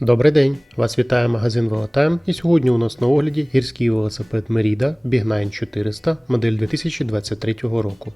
Добрий день! Вас вітає магазин Велотайм і сьогодні у нас на огляді гірський велосипед Merida Big 400 модель 2023 року.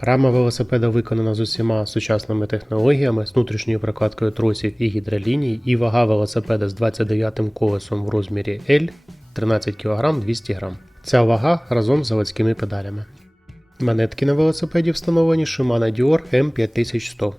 Рама велосипеда виконана з усіма сучасними технологіями з внутрішньою прокладкою тросів і гідроліній, і вага велосипеда з 29 колесом в розмірі L 13 кг 200 г. Ця вага разом з заводськими педалями. Монетки на велосипеді встановлені Shimano Dior M5100.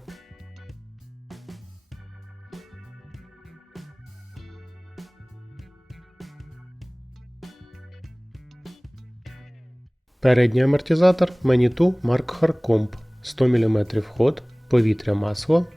Передній амортизатор Manitou Mark Comp 100 мм ход, повітря масло,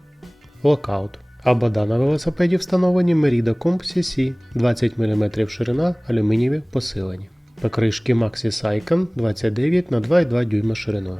локаут. Абада на велосипеді встановлені Merida Comp CC 20 мм ширина, алюмінієві посилені. Покришки Maxi Sycon 29 на 2,2 дюйма шириною.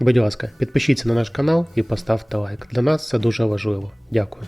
Будь ласка, підпишіться на наш канал і поставте лайк. Для нас це дуже важливо. Дякую.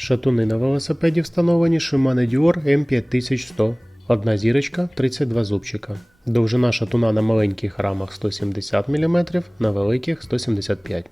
Шатуни на велосипеді встановлені Shimano Dior M5100. Одна зірочка 32 зубчика. Довжина шатуна на маленьких рамах 170 мм, на великих 175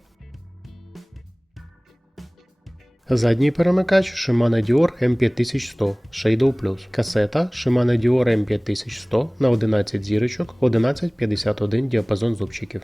Задній перемикач Shimano Dior M5100 Shadow Plus. Касета Shimano Dior M5100 на 11 зірочок 1151 діапазон зубчиків.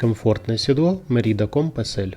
Комфортне сідло Merida Comp.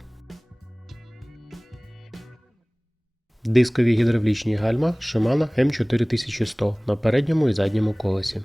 Дискові гідравлічні гальма Shimano M4100 на передньому і задньому колесі.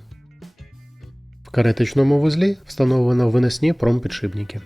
В кареточному вузлі встановлено виносні промпідшипники.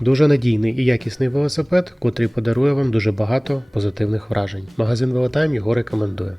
Дуже надійний і якісний велосипед, котрий подарує вам дуже багато позитивних вражень. Магазин Велотайм його рекомендує.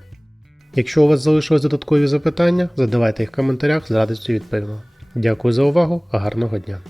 Якщо у вас залишились додаткові запитання, задавайте їх в коментарях, з радістю відповімо. Дякую за увагу, гарного дня!